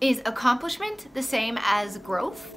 Is accomplishment the same as growth?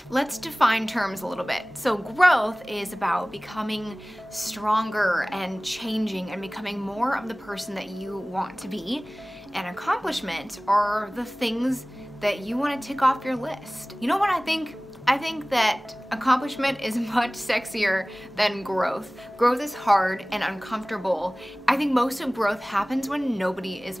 Let's define terms a little bit. So growth is about becoming stronger and changing and becoming more of the person that you want to be. And accomplishment are the things that you want to tick off your list. You know what I think? I think that accomplishment is much sexier than growth. Growth is hard and uncomfortable. I think most of growth happens when nobody is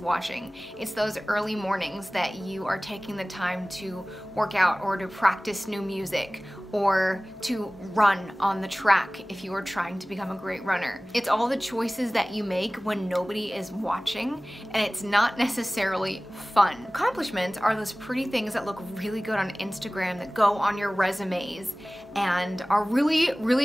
watching. It's those early mornings that you are taking the time to work out or to practice new music or to run on the track if you are trying to become a great runner. It's all the choices that you make when nobody is watching and it's not necessarily fun. Accomplishments are those pretty things that look really good on Instagram that go on your resumes and are really, really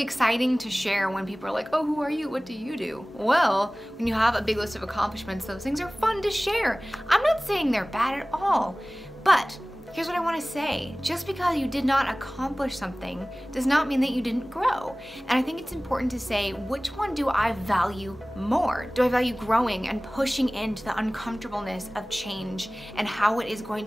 exciting to share when people are like, oh, who are you? What do you do? Well, when you have a big list of accomplishments, those things are fun to share. I'm not saying they're bad at all, but Here's what I want to say. Just because you did not accomplish something does not mean that you didn't grow. And I think it's important to say, which one do I value more? Do I value growing and pushing into the uncomfortableness of change and how it is going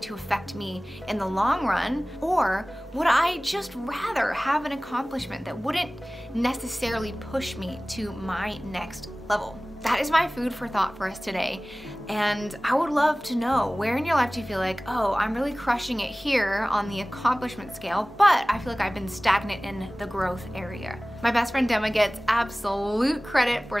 to affect me in the long run? Or would I just rather have an accomplishment that wouldn't necessarily push me to my next level? That is my food for thought for us today. And I would love to know where in your life do you feel like, oh, I'm really crushing it here on the accomplishment scale, but I feel like I've been stagnant in the growth area. My best friend Dema gets absolute credit for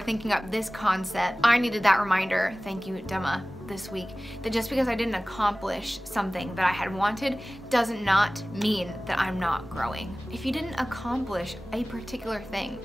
thinking up this concept. I needed that reminder. Thank you, Dema this week that just because I didn't accomplish something that I had wanted doesn't not mean that I'm not growing. If you didn't accomplish a particular thing,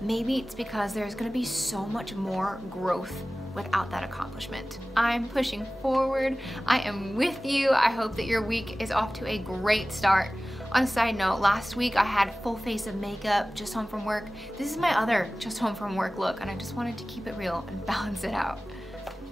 maybe it's because there's gonna be so much more growth without that accomplishment. I'm pushing forward. I am with you. I hope that your week is off to a great start. On a side note, last week I had full face of makeup just home from work. This is my other just home from work look and I just wanted to keep it real and balance it out.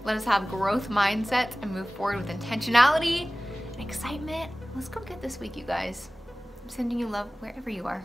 Let us have growth mindsets and move forward with intentionality and excitement. Let's go get this week, you guys. I'm sending you love wherever you are.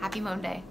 Happy Monday.